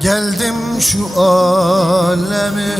Geldim şu alemi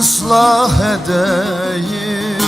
ıslah edeyim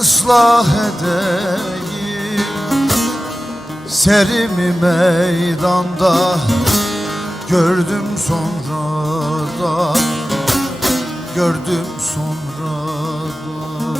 ıslah edeyim. Serimi meydanda gördüm sonradan Gördüm sonradan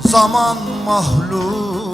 Zaman mahlukuna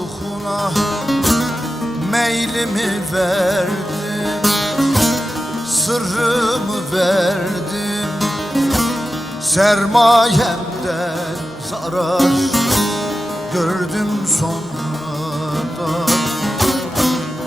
meylimi verdim Sırrımı verdim. Sermayemden zarar Gördüm sonradan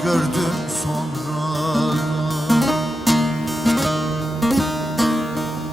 Gördüm sonradan.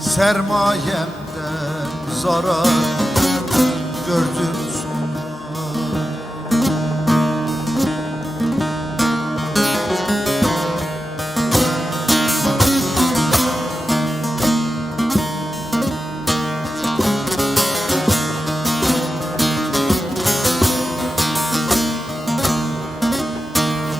Sermayemden zarar Gördüm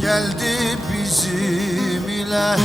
Geldi bizim ile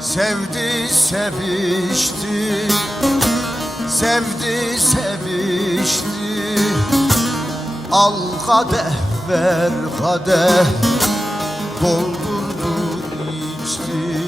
Sevdi sevişti. Sevdi sevişti. Al kadeh ver kadeh. Doldurdu içti.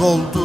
Doldurdu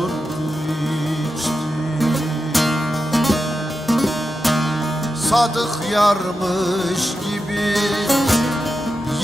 Sadık yarmış gibi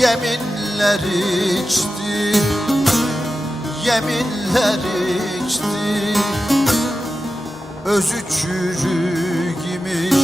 Yeminler içti Yeminler içti. Özü çürük imiş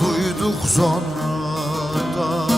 Duyduk sonradan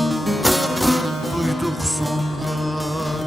Duyduk sonradan.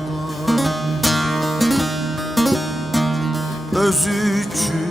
Özü çürük